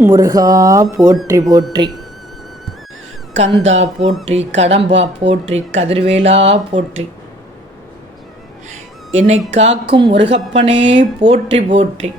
முருகா போற்றி போற்றி. கந்தா போற்றி கடம்பா போற்றி கதிர்வேலா போற்றி. என்னை காக்கும் முருகப்பனே போற்றி போற்றி.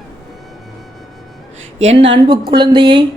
என் அன்பு குழந்தையே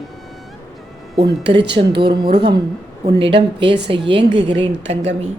உன் திருச்செந்தூர் முருகன் உன்னிடம் பேச ஏங்குகிறேன் தங்கமி.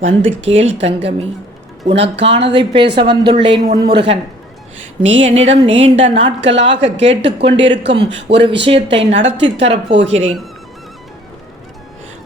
வந்து கேள் தங்கமி உனக்கானதை பேச வந்துள்ளேன் உன் முருகன். நீ என்னிடம் நீண்ட நாட்களாக கேட்டுக்கொண்டிருக்கும் ஒரு விஷயத்தை நடத்தி தரப்போகிறேன்.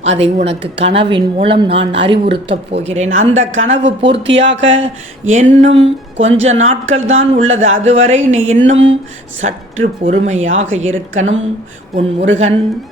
அதை உனக்கு கனவின் மூலம் நான் அறிவுறுத்தப் போகிறேன். அந்த கனவு பூர்த்தியாக இன்னும் கொஞ்ச நாட்கள் தான் உள்ளது. அதுவரை நீ இன்னும் சற்று பொறுமையாக இருக்கணும். உன் முருகன்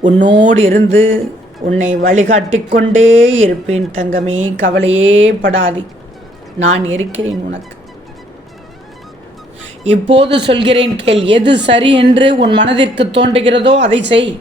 உன்னோடு இருந்து உன்னை வழிகாட்டி கொண்டே இருப்பேன் தங்கமே. கவலையே படாதே. நான் இருக்கிறேன் உனக்கு. இப்போது சொல்கிறேன் கேள் எது சரி என்று உன் மனதிற்கு தோன்றுகிறதோ அதை செய்.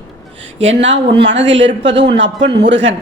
ஏன்னா உன் மனதில் இருப்பது உன் அப்பன் முருகன்.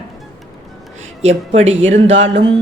எப்படி இருந்தாலும்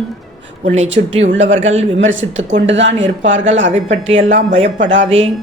உன்னை சுற்றி உள்ளவர்கள் விமர்சித்து கொண்டுதான் இருப்பார்கள். அதை பற்றியெல்லாம் பயப்படாதே.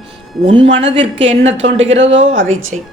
உன் மனதிற்கு என்ன தோன்றுகிறதோ அதை செய்.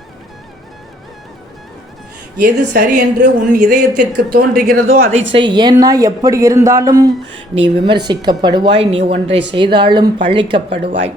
எது சரி என்று உன் இதயத்திற்கு தோன்றுகிறதோ அதை செய். ஏன்னா எப்படி இருந்தாலும் நீ விமர்சிக்கப்படுவாய் நீ ஒன்றை செய்தாலும் பழிக்கப்படுவாய்.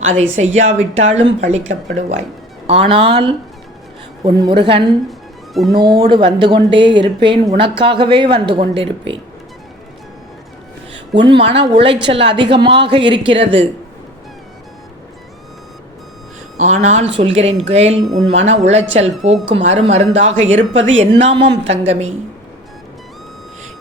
அதை செய்யாவிட்டாலும் பழிக்கப்படுவாய். ஆனால் உன் முருகன் உன்னோடு வந்து கொண்டே இருப்பேன் உனக்காகவே வந்து கொண்டிருப்பேன். உன் மன உளைச்சல் அதிகமாக இருக்கிறது. ஆனால் சொல்கிறேன் கேள் உன் மன உளைச்சல் போக்கும் அருமருந்தாக இருப்பது என்னாமாம் தங்கமே.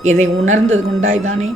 இதை உணர்ந்து கொண்டாய்தானே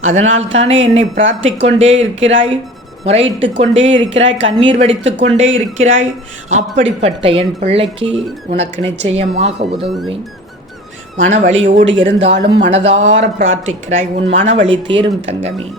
அதனால் தானே என்னை பிரார்த்திக்கொண்டே இருக்கிறாய் முறையிட்டு கொண்டே இருக்கிறாய் கண்ணீர் வடித்து கொண்டே இருக்கிறாய். அப்படிப்பட்ட என் பிள்ளைக்கு உனக்கு நிச்சயமாக உதவுவேன். மனவழியோடு இருந்தாலும் மனதார பிரார்த்திக்கிறாய். உன் மனவழி தீரும் தங்கமே.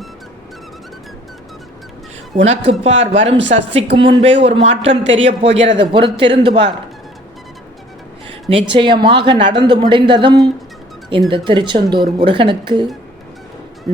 உனக்கு பார் வரும் சஷ்டிக்கு முன்பே ஒரு மாற்றம் தெரியப் போகிறது. பொறுத்திருந்து பார். நிச்சயமாக நடந்து முடிந்ததும் இந்த திருச்செந்தூர் முருகனுக்கு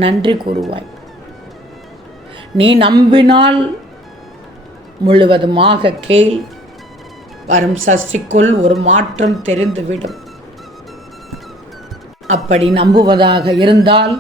நன்றி கூறுவாய். நீ நம்பினால் முழுவதுமாக கேள். வரும் சஷ்டிக்குள் ஒரு மாற்றம் தெரிந்துவிடும். அப்படி நம்புவதாக இருந்தால்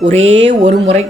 ஒரே ஒரு முறை.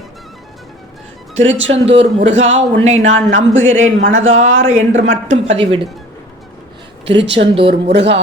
திருச்செந்தூர் முருகா உன்னை நான் நம்புகிறேன் மனதார என்று மட்டும் பதிவிடு. திருச்செந்தூர் முருகா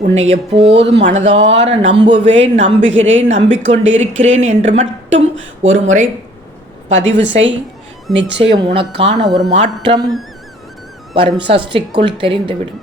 உன்னை எப்போதும் மனதார நம்புவேன் நம்புகிறேன் நம்பிக்கொண்டு இருக்கிறேன் என்று மட்டும் ஒரு முறை பதிவு செய். நிச்சயம் உனக்கான ஒரு மாற்றம் வரும். சஷ்டிக்குள் தெரிந்துவிடும்.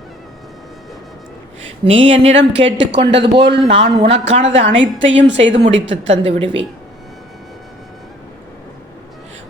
நீ என்னிடம் கேட்டுக்கொண்டது போல் நான் உனக்கானது அனைத்தையும் செய்து முடித்து தந்து விடுவேன்.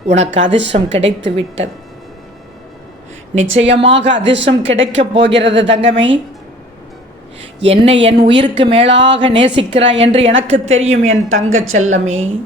உனக்கு அதிர்ஷ்டம் கிடைத்து விட்டது நிச்சயமாக அதிர்ஷ்டம் கிடைக்கப் போகிறது தங்கமே. என்னை என் உயிருக்கு மேலாக நேசிக்கிறாய் என்று எனக்கு தெரியும் என் தங்கச் செல்லமே.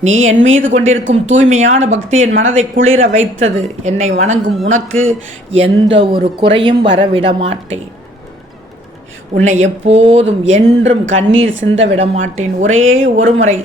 நீ என் மீது கொண்டிருக்கும் தூய்மையான பக்தி என் மனதை குளிர வைத்தது. என்னை வணங்கும் உனக்கு எந்த ஒரு குறையும் வரவிட மாட்டேன். உன்னை எப்போதும் என்றும் கண்ணீர் சிந்த விட மாட்டேன். ஒரே ஒரு முறை.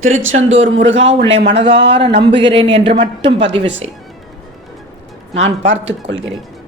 திருச்செந்தூர் முருகா உன்னை மனதார நம்புகிறேன் என்று மட்டும் பதிவு செய். நான் பார்த்துக்கொள்கிறேன்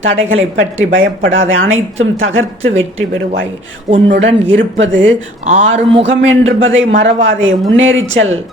தடைகளை பற்றி பயப்படாத அனைத்தும் தகர்த்து வெற்றி பெறுவாய். உன்னுடன் இருப்பது ஆறுமுகம் என்பதை மறவாதே. முன்னேறிச்சல்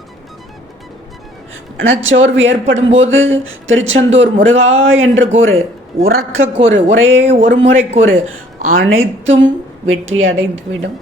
மனச்சோர்வு ஏற்படும் போது திருச்செந்தூர் முருகா என்று கூறு. உறக்க கூறு. ஒரே ஒரு முறை கூறு. அனைத்தும் வெற்றி அடைந்துவிடும்.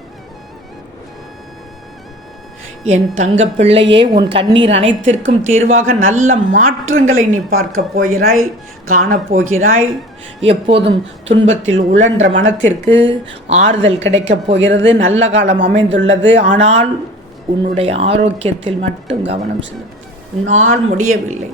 என் தங்க பிள்ளையே உன் கண்ணீர் அனைத்திற்கும் தீர்வாக நல்ல மாற்றங்களை நீ பார்க்கப் போகிறாய் காணப்போகிறாய் எப்போதும் துன்பத்தில் உழன்ற மனத்திற்கு ஆறுதல் கிடைக்கப் போகிறது. நல்ல காலம் அமைந்துள்ளது. ஆனால் உன்னுடைய ஆரோக்கியத்தில் மட்டும் கவனம் செலுத்து. உன்னால் முடியவில்லை.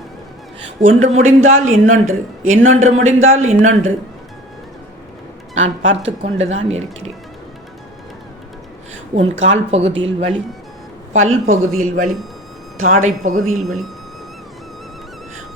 ஒன்று முடிந்தால் இன்னொன்று இன்னொன்று முடிந்தால் இன்னொன்று. நான் பார்த்து கொண்டுதான் இருக்கிறேன். உன் கால் பகுதியில் வலி பல் பகுதியில் வலி தாடை பகுதியில் வலி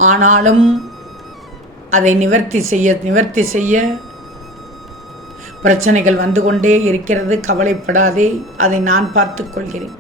ஆனாலும் அதை நிவர்த்தி செய்ய நிவர்த்தி செய்ய பிரச்சனைகள் வந்து கொண்டே இருக்கிறது. கவலைப்படாதே அதை நான் பார்த்து கொள்கிறேன்.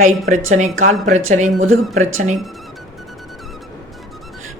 கை பிரச்சனை கால் பிரச்சனை முதுகு பிரச்சனை.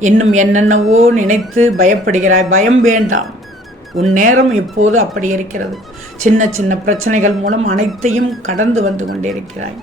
இன்னும் என்னென்னவோ நினைத்து பயப்படுகிறாய். பயம் வேண்டாம். உன் நேரம் இப்போது அப்படி இருக்கிறது. சின்ன சின்ன பிரச்சனைகள் மூலம் அனைத்தையும் கடந்து வந்து கொண்டிருக்கிறாய்.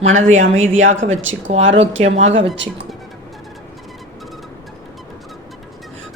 மனதை அமைதியாக வச்சுக்கோ ஆரோக்கியமாக வச்சுக்கோ.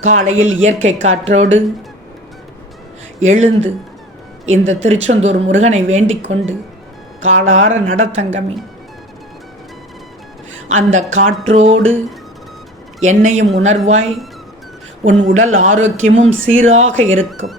காலையில் இயற்கை காற்றோடு எழுந்து இந்த திருச்செந்தூர் முருகனை வேண்டிக் கொண்டு காலார நடத்தங்கமே. அந்த காற்றோடு என்னையும் உணர்வாய் உன் உடல் ஆரோக்கியமும் சீராக இருக்கும்.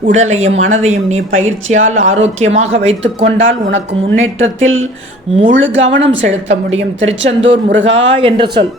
உடலையும் மனதையும் நீ பயிற்சியால் ஆரோக்கியமாக வைத்துக்கொண்டால் உனக்கு முன்னேற்றத்தில் முழு கவனம் செலுத்த முடியும். திருச்செந்தூர் முருகா என்று சொல்.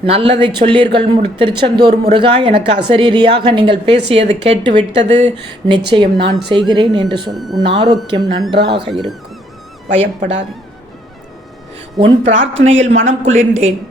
நல்லதை சொல்லீர்கள் திருச்செந்தூர் முருகா எனக்கு அசரீரியாக நீங்கள் பேசியது கேட்டுவிட்டது. நிச்சயம் நான் செய்கிறேன் என்று சொல். உன் ஆரோக்கியம் நன்றாக இருக்கும். பயப்படாதே. உன் பிரார்த்தனையில் மனம் குளிர்ந்தேன்.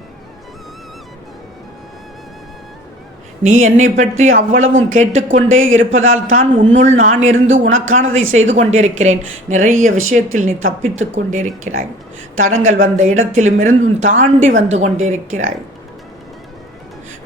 நீ என்னை பற்றி அவ்வளவும் கேட்டுக்கொண்டே இருப்பதால் தான் உன்னுள் நான் இருந்து உனக்கானதை செய்து கொண்டிருக்கிறேன். நிறைய விஷயத்தில் நீ தப்பித்துக் கொண்டிருக்கிறாய். தடங்கள் வந்த இடத்திலும் இருந்தும் தாண்டி வந்து கொண்டிருக்கிறாய்.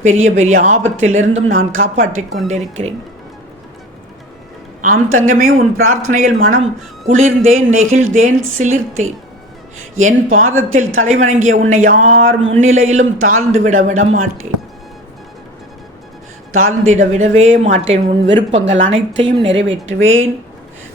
பெரிய பெரிய ஆபத்திலிருந்தும் நான் காப்பாற்றிக் கொண்டிருக்கிறேன். ஆம் தங்கமே உன் பிரார்த்தனையில் மனம் குளிர்ந்தேன் நெகிழ்ந்தேன் சிலிர்த்தேன். என் பாதத்தில் தலைவணங்கிய உன்னை யார் முன்னிலையிலும் தாழ்ந்து விட விட மாட்டேன் தாழ்ந்திட விடவே மாட்டேன். உன் விருப்பங்கள் அனைத்தையும் நிறைவேற்றுவேன்.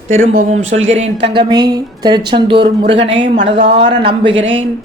திரும்பவும் சொல்கிறேன் தங்கமே திருச்செந்தூர் முருகனை மனதார நம்புகிறேன்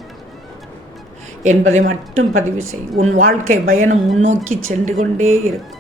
என்பதை மட்டும் பதிவு செய். உன் வாழ்க்கை பயணம் முன்னோக்கி சென்று கொண்டே இருக்கும்.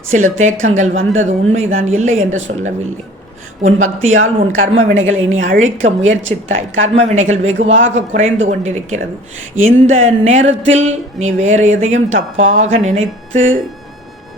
சில தேக்கங்கள் வந்தது உண்மைதான் இல்லை என்று சொல்லவில்லை. உன் பக்தியால் உன் கர்ம வினைகளை நீ அழிக்க முயற்சித்தாய். கர்ம வினைகள் வெகுவாக குறைந்து கொண்டிருக்கிறது. இந்த நேரத்தில் நீ வேறு எதையும் தப்பாக நினைத்து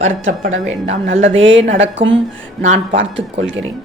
வருத்தப்பட வேண்டாம். நல்லதே நடக்கும் நான் பார்த்துக்கொள்கிறேன்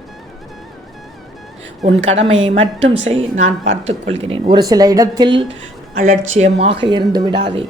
உன் கடமையை மட்டும் செய் நான் பார்த்துக்கொள்கிறேன் ஒரு சில இடத்தில் அலட்சியமாக இருந்து விடாதே.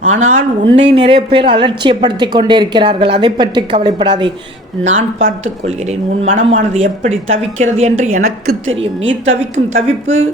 ஆனால் உன்னை நிறைய பேர் அலட்சியப்படுத்தி கொண்டே இருக்கிறார்கள் அதை பற்றி கவலைப்படாதே. நான் பார்த்து கொள்கிறேன். உன் மனமானது எப்படி தவிக்கிறது என்று எனக்கு தெரியும். நீ தவிக்கும் தவிப்பு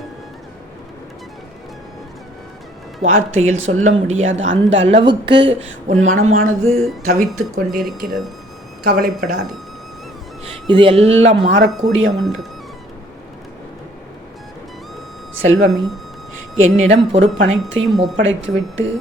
வார்த்தையில் சொல்ல முடியாது. அந்த அளவுக்கு உன் மனமானது தவித்து கொண்டிருக்கிறது. கவலைப்படாதே. இது எல்லாம் மாறக்கூடிய ஒன்று. செல்வமே என்னிடம் பொறுப்பனைத்தையும் ஒப்படைத்துவிட்டு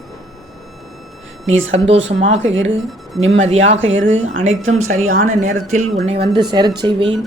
நீ சந்தோஷமாக இரு நிம்மதியாக இரு. அனைத்தும் சரியான நேரத்தில் உன்னை வந்து சேரச் செய்வேன்.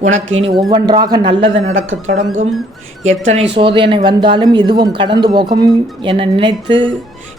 உனக்கு இனி ஒவ்வொன்றாக நல்லது நடக்கத் தொடங்கும். எத்தனை சோதனை வந்தாலும் இதுவும் கடந்து போகும் என நினைத்து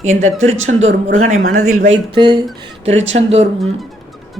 இந்த திருச்செந்தூர் முருகனை மனதில் வைத்து திருச்செந்தூர்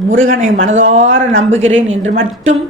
முருகனை மனதார நம்புகிறேன் என்று மட்டும்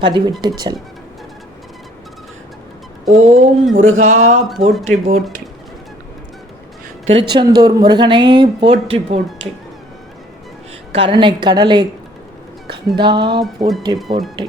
பதிவிட்டு செல். ஓம் முருகா போற்றி போற்றி. திருச்செந்தூர் முருகனே போற்றி போற்றி. கருணை கடலை கந்தா போற்றி போற்றி.